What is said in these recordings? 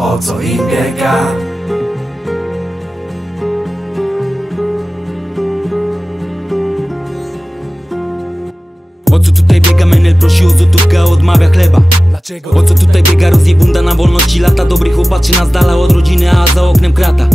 O co im biega? O co tutaj biega Menel? Prosi o złotówkę, odmawia chleba. Dlaczego? O co tutaj biega? Rozjebunda na wolności lata. Dobry chłopatrzy na z dala od rodziny, a za oknem krata.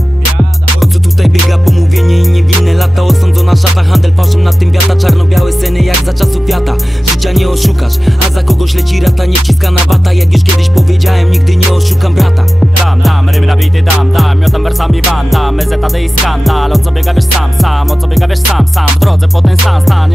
O co tutaj biega? Pomówienie i niewinne lata. Osądzona szata, handel fałszem na tym wiata. Czarno-białe sceny jak za czasów wiata Życia nie oszukasz, a za kogoś leci rata Nie wciska na wata, jak już kiedyś powiedziałem Nigdy nie oszukam brata. Dam, dam, rymy nabity dam, dam Miotam wersami wam, dam ZAD i skandal O co biega wiesz sam, sam O co biega wiesz sam, sam. W drodze po ten stan, stan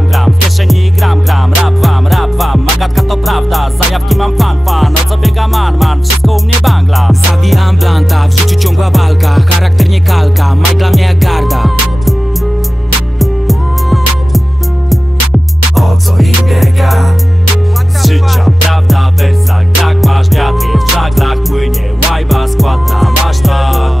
żaglach płynie. Łajba składna, masz to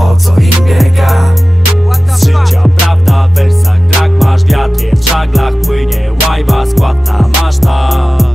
O co im biega? Z życia prawda w wersach Tak masz wiatr, w żaglach płynie. Łajba składna, masz tak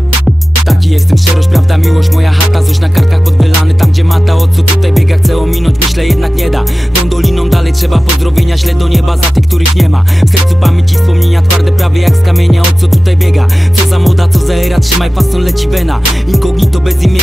Taki jestem szczerość, prawda, miłość, moja chata Coś na karkach podwylany, tam gdzie mata O co tutaj biega, chcę ominąć, myślę jednak nie da. Doliną dalej trzeba pozdrowienia Śle do nieba za tych, których nie ma. W sercu pamięci wspomnienia, twarde prawie jak z kamienia O co tutaj biega, co za moda, co za era Trzymaj fason, leci wena. Inkognito bez imienia,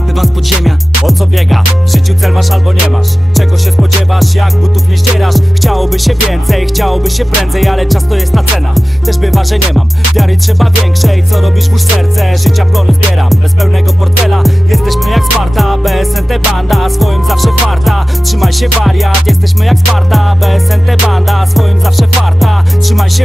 rapy wam z podziemia. O co biega? W życiu cel masz albo nie masz. Czego się spodziewasz, jak butów nie ścierasz Chciałoby się więcej, chciałoby się prędzej Ale czas to jest ta cena. Też bywa, że nie mam. Wiary trzeba większej. Co robisz, włóż serce? Życia plony zbieram. Bez pełnego portfela. Jesteśmy jak Sparta. BSNT banda. Swoim zawsze farta. Trzymaj się wariat. Jesteśmy jak Sparta. BSNT banda. Swoim zawsze farta. Trzymaj się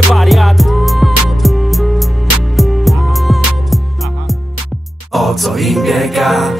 wariat O co im biega?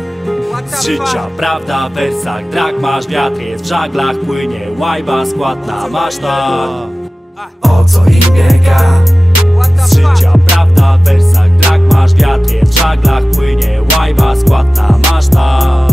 Z życia prawda w wersach Drag masz wiatr jest w żaglach Płynie łajba składna maszta. O co im biega? Z życia prawda w wersach Drag masz wiatr jest w żaglach Płynie łajba składna maszta.